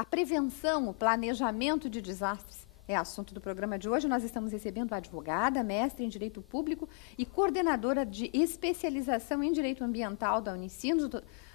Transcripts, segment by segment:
a prevenção, o planejamento de desastres é assunto do programa de hoje. Nós estamos recebendo a advogada, mestre em Direito Público e coordenadora de especialização em Direito Ambiental da Unicinos,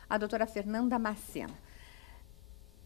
a doutora Fernanda Macena.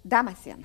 Damasceno.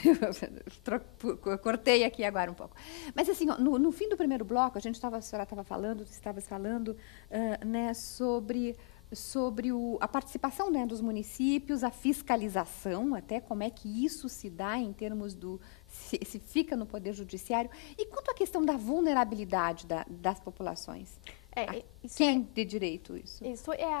Cortei aqui agora um pouco. Mas assim, no, no fim do primeiro bloco, a gente estava, a senhora estava falando, estava falando uh, né, sobre, sobre o, a participação né, dos municípios, a fiscalização, até como é que isso se dá em termos do se, se fica no poder judiciário. E quanto à questão da vulnerabilidade da, das populações? É, quem é, de direito isso? Isso é a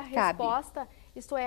resposta. Isso é,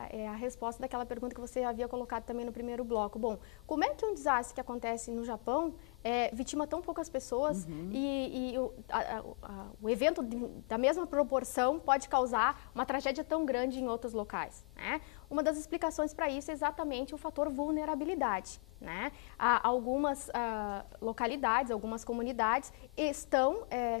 é, é, a resposta daquela pergunta que você havia colocado também no primeiro bloco. Bom, como é que um desastre que acontece no Japão é, vitima tão poucas pessoas uhum. e, e o, a, a, o, evento da mesma proporção pode causar uma tragédia tão grande em outros locais? Né? Uma das explicações para isso é exatamente o fator vulnerabilidade. Né? Há algumas uh, localidades, algumas comunidades estão é,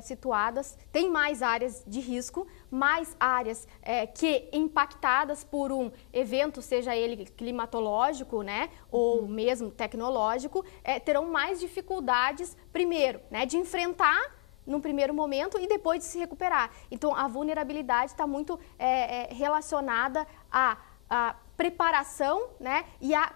situadas, têm mais áreas de risco, mais áreas é, que impactadas por um evento, seja ele climatológico, né, ou uhum. mesmo tecnológico, é, terão mais dificuldades, primeiro, né, de enfrentar num primeiro momento e depois de se recuperar. Então, a vulnerabilidade está muito é, relacionada a a preparação né, e a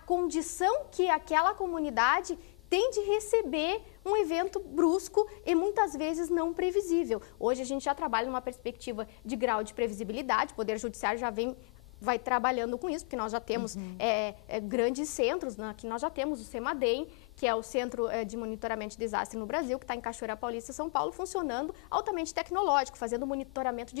condição que aquela comunidade tem de receber um evento brusco e muitas vezes não previsível. Hoje a gente já trabalha numa perspectiva de grau de previsibilidade, o Poder Judiciário já vem vai trabalhando com isso, porque nós já temos uhum. é, é, grandes centros, né, que nós já temos o CEMADEM, que é o Centro eh, de Monitoramento de Desastre no Brasil, que está em Cachoeira Paulista, São Paulo, funcionando altamente tecnológico, fazendo monitoramento de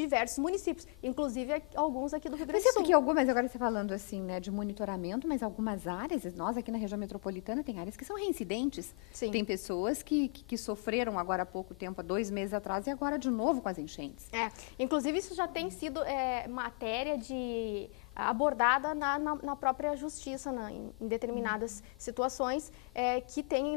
diversos municípios, inclusive alguns aqui do Rio Grande do Sul. Mas porque algumas, agora você falando assim, né, de monitoramento, mas algumas áreas, nós aqui na região metropolitana, tem áreas que são reincidentes. Sim. Tem pessoas que, que, que, sofreram agora há pouco tempo, há dois meses atrás, e agora de novo com as enchentes. É, inclusive isso já tem sido é, matéria de abordada na, na, na própria justiça, na, em, em, determinadas uhum. situações, é, que tenham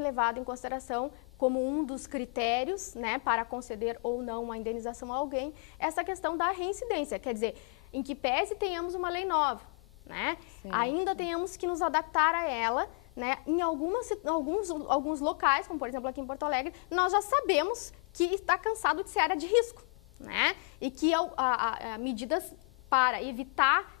levado em consideração como um dos critérios né, para conceder ou não uma indenização a alguém, essa questão da reincidência. Quer dizer, em que pese tenhamos uma lei nova, né, ainda tenhamos que nos adaptar a ela. Né, em algumas, alguns, alguns locais, como por exemplo aqui em Porto Alegre, nós já sabemos que está cansado de ser área de risco. Né? E que a, a, a medidas para evitar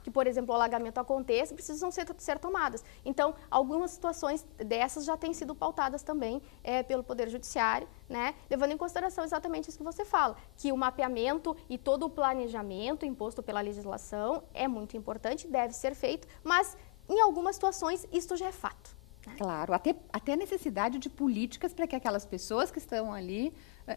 que, por exemplo, o alagamento aconteça, precisam ser, ser tomadas. Então, algumas situações dessas já têm sido pautadas também é, pelo Poder Judiciário, né, levando em consideração exatamente isso que você fala, que o mapeamento e todo o planejamento imposto pela legislação é muito importante, deve ser feito, mas em algumas situações isto já é fato. Né? Claro, até, até a necessidade de políticas para que aquelas pessoas que estão ali uh,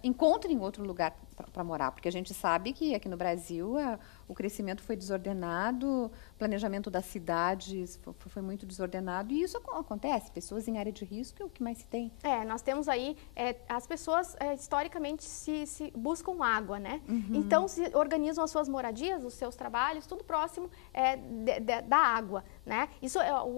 encontrem outro lugar para morar, porque a gente sabe que aqui no Brasil uh, o crescimento foi desordenado, o planejamento das cidades foi, muito desordenado e isso acontece. Pessoas em área de risco é o que mais se tem. É, nós temos aí, é, as pessoas é, historicamente se, se, buscam água, né? Uhum. Então se organizam as suas moradias, os seus trabalhos, tudo próximo é, de, de, da água, né? Isso, é, o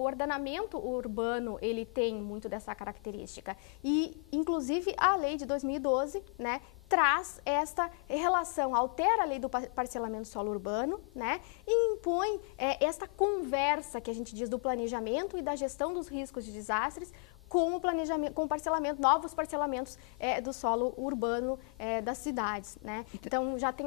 ordenamento urbano, ele tem muito dessa característica. E, inclusive, a lei de 2012, né, traz esta relação, altera a lei do parcelamento solo urbano, né, e impõe é, esta conversa que a gente diz do planejamento e da gestão dos riscos de desastres com o planejamento, com parcelamento, novos parcelamentos é, do solo urbano é, das cidades, né. Então já tem,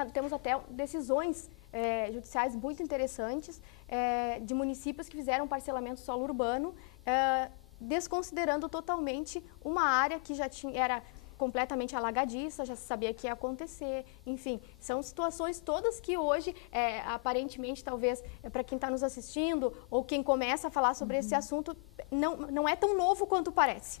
temos até decisões é, judiciais muito interessantes é, de municípios que fizeram parcelamento solo urbano, é, desconsiderando totalmente uma área que já tinha era completamente alagadiça, já se sabia que ia acontecer. Enfim, são situações todas que hoje, é, aparentemente, talvez, é, para quem está nos assistindo ou quem começa a falar sobre uhum. esse assunto, não, não é tão novo quanto parece.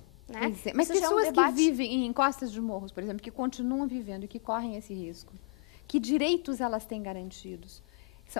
Né? É. Mas Isso pessoas é um que vivem em encostas de morros, por exemplo, que continuam vivendo e que correm esse risco, que direitos elas têm garantidos?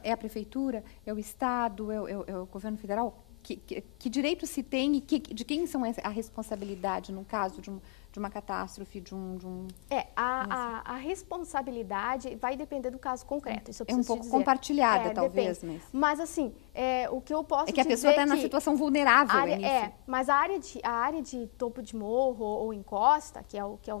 É a prefeitura? É o Estado? É o, é o, é o governo federal? Que, que, que direitos se tem e que, de quem são a responsabilidade no caso de um de uma catástrofe, de um... De um é, a, a, a, responsabilidade vai depender do caso concreto, isso eu É um pouco compartilhada, é, talvez. Mas... mas, assim, é, o que eu posso É que a pessoa está na situação vulnerável área, É, mas a área, de, a área de topo de morro ou, ou encosta, que é o, que é o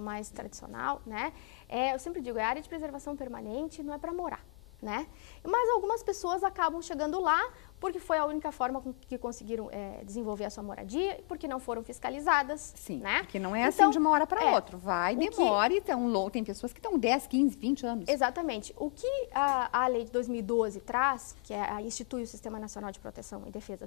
mais tradicional, né? É, eu sempre digo, é área de preservação permanente, não é para morar. Né? Mas algumas pessoas acabam chegando lá porque foi a única forma que conseguiram é, desenvolver a sua moradia, porque não foram fiscalizadas. Sim, né? porque não é assim então, de uma hora para é, outra. Vai, demora, que, então, tem pessoas que estão 10, 15, 20 anos. Exatamente. O que a, a lei de 2012 traz, que é a institui o Sistema Nacional de Proteção e Defesa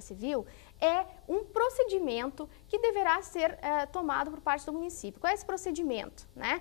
Civil, é um procedimento que deverá ser é, tomado por parte do município. Qual é esse procedimento? Né?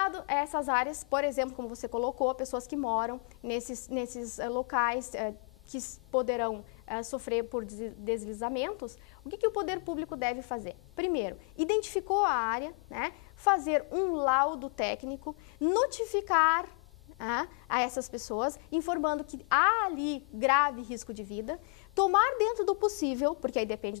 Identificado essas áreas, por exemplo, como você colocou, pessoas que moram nesses, nesses uh, locais uh, que poderão uh, sofrer por deslizamentos, o que, que, o poder público deve fazer? Primeiro, identificou a área, né, fazer um laudo técnico, notificar uh, a essas pessoas, informando que há ali grave risco de vida, tomar dentro do possível, porque aí depende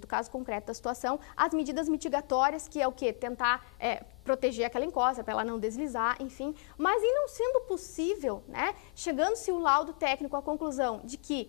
do caso concreto da situação, as medidas mitigatórias, que é o que? Tentar é, proteger aquela encosta para ela não deslizar, enfim. Mas em não sendo possível, né, chegando-se o laudo técnico à conclusão de que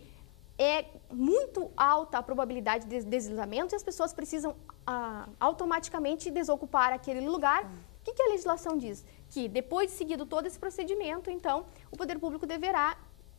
é muito alta a probabilidade de deslizamento e as pessoas precisam ah, automaticamente desocupar aquele lugar. O que, que a legislação diz? Que depois de seguido todo esse procedimento, então, o poder público deverá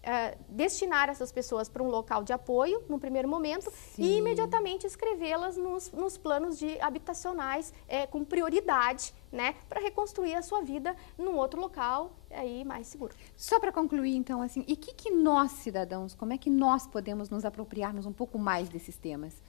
Uh, destinar essas pessoas para um local de apoio no primeiro momento Sim. e imediatamente escrevê-las nos, nos, planos de habitacionais é, com prioridade, né, para reconstruir a sua vida num outro local aí mais seguro. Só para concluir, então, assim, e que, que nós cidadãos, como é que nós podemos nos apropriarmos um pouco mais desses temas?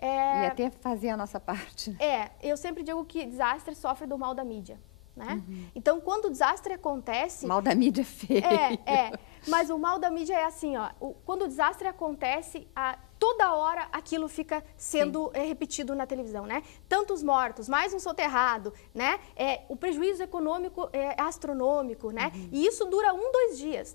É... E até fazer a nossa parte. Né? É, eu sempre digo que desastre sofre do mal da mídia. Né? Uhum. Então, quando o desastre acontece... Mal da mídia é feio. É, é. Mas o mal da mídia é assim, ó. O, quando o desastre acontece, a, toda hora aquilo fica sendo é, repetido na televisão, né? Tantos mortos, mais um soterrado, né? É, o prejuízo econômico é astronômico, né? Uhum. E isso dura um, dois dias.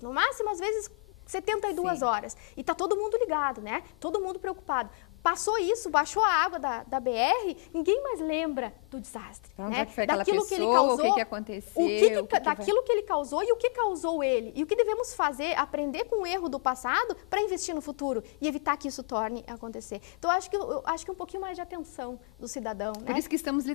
No máximo, às vezes, 72 Sim. horas. E tá todo mundo ligado, né? Todo mundo preocupado. Passou isso, baixou a água da, da BR, ninguém mais lembra do desastre. Onde né? que daquilo pessoa, que ele causou, o que, que aconteceu, o que que, o daquilo que ele causou e o que causou ele. E o que devemos fazer, aprender com o erro do passado para investir no futuro e evitar que isso torne a acontecer. Então, acho que, eu acho que um pouquinho mais de atenção do cidadão. Né? Por isso que estamos lhe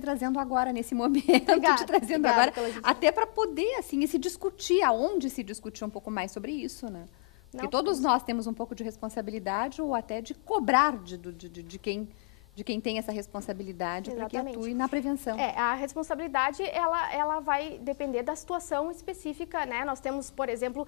trazendo agora, nesse momento, obrigada, te trazendo agora, até para poder, assim, se discutir, aonde se discutir um pouco mais sobre isso, né? Porque todos nós temos um pouco de responsabilidade ou até de cobrar de, de, de, de quem de quem tem essa responsabilidade para que atue na prevenção. É, a responsabilidade ela, ela vai depender da situação específica, né? Nós temos, por exemplo,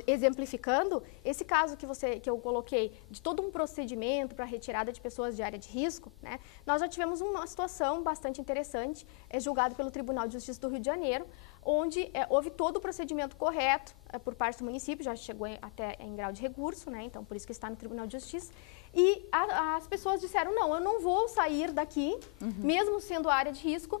exemplificando esse caso que você que eu coloquei de todo um procedimento para retirada de pessoas de área de risco, né? Nós já tivemos uma situação bastante interessante, é, julgado pelo Tribunal de Justiça do Rio de Janeiro, onde é, houve todo o procedimento correto é, por parte do município, já chegou em, até em grau de recurso, né? então por isso que está no Tribunal de Justiça. E a, as pessoas disseram, não, eu não vou sair daqui, uhum. mesmo sendo área de risco,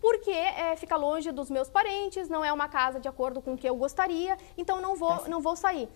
porque é, fica longe dos meus parentes, não é uma casa de acordo com o que eu gostaria, então não vou, tá não vou sair.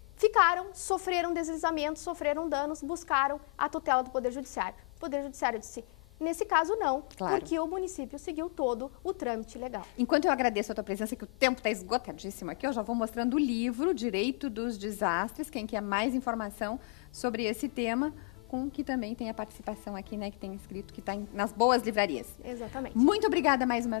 Ficaram, sofreram deslizamentos, sofreram danos, buscaram a tutela do Poder Judiciário. O Poder Judiciário disse, Nesse caso, não, claro. porque o município seguiu todo o trâmite legal. Enquanto eu agradeço a tua presença, que o tempo está esgotadíssimo aqui, eu já vou mostrando o livro Direito dos Desastres, quem quer mais informação sobre esse tema, com que também tem a participação aqui, né, que tem escrito que está nas boas livrarias. Exatamente. Muito obrigada mais uma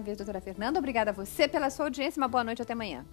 vez, doutora Fernanda. Obrigada a você pela sua audiência. Uma boa noite até amanhã.